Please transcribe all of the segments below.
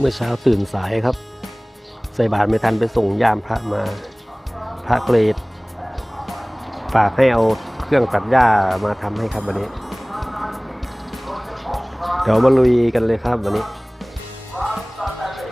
เมื่อเช้าตื่นสายครับ ใส่บาตรไม่ทันไปส่งยามพระมา พระเกรดฝากให้เอาเครื่องตัดหญ้ามาทำให้ครับวันนี้ เดี๋ยวมาลุยกันเลยครับวันนี้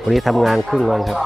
วันนี้ทำงานครึ่งวันครับ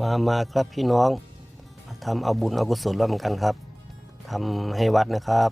มามาครับพี่น้องทำเอาบุญเอากุศลร่วมกันครับทำให้วัดนะครับ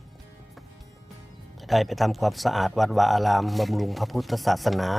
จะได้ไปทำความสะอาดวัดวาอารามบำรุงพระพุทธศาสนา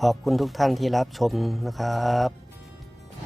ขอบคุณทุกท่านที่รับชมนะครับ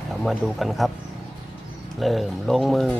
เรามาดูกันครับ เริ่มลงมือ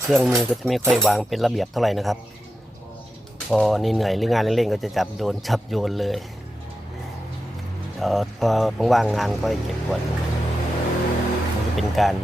เครื่องมือก็จะไม่ค่อยวางเป็นระเบียบเท่าไหร่นะครับ พอนี่เหนื่อยหรืองานเร่งๆก็จะจับโยนจับโยนเลย ดี๋ยวพอว่างงานก็เก็บกวดมันจะเป็นการ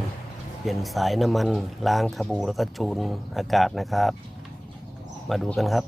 เปลี่ยนสายน้ำมันล้างคาบูแล้วก็จูนอากาศนะครับ มาดูกันครับ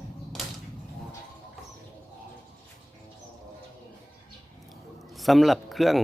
สำหรับเครื่อง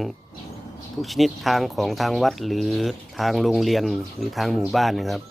ทุกชนิดทางของทางวัดหรือทางโรงเรียนหรือทางหมู่บ้านนะครับ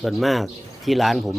ส่วนมากที่ร้านผม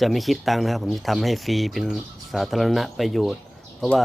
จะไม่คิดตังค์นะครับ ผมจะทำให้ฟรีเป็นสาธารณประโยชน์ เพราะว่า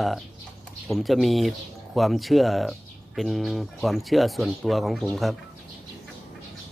ผมจะมีความเชื่อเป็นความเชื่อส่วนตัวของผมครับ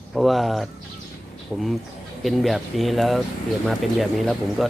เพราะว่าผมเป็นแบบนี้แล้วเกิดมาเป็นแบบนี้แล้วผมก็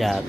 อยาก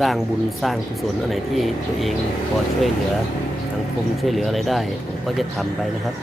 สร้างบุญสร้างกุศลอันไหนที่ตัวเองพอช่วยเหลือสังคมช่วยเหลืออะไรได้ ผมก็จะทำไปนะครับ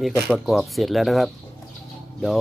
นี่ก็ประกอบเสร็จแล้วนะครับ เดี๋ยว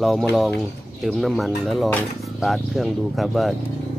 เรามาลองเติมน้ำมันแล้วลองสตาร์ทเครื่องดูครับว่า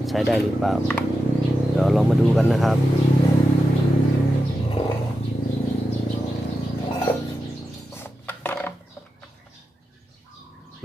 ใช้ได้หรือเปล่า เดี๋ยวเรามาดูกันนะครับ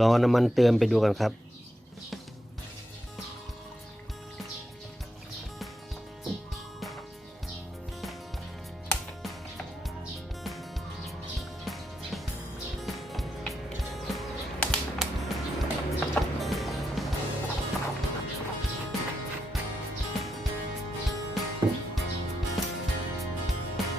รอน้ำมันเติมไปดูกันครับ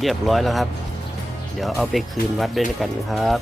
เรียบร้อยแล้วครับ เดี๋ยวเอาไปคืนวัดด้วยกันนะครับ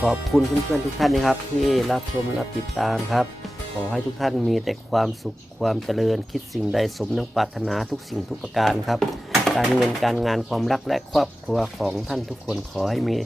ขอบคุณเพื่อนๆทุกท่านนะครับ ที่รับชมและติดตามครับ ขอให้ทุกท่านมีแต่ความสุขความเจริญคิดสิ่งใดสมดังปรารถนาทุกสิ่งทุกประการครับ การเงินการงานความรักและครอบครัวของท่านทุกคนขอให้มี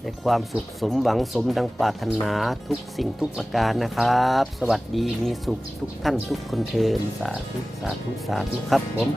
แต่ความสุขสมหวังสมดังปรารถนาทุกสิ่งทุกประการนะครับ สวัสดีมีสุขทุกท่านทุกคนเทินสาธุสาธุสาธุครับผม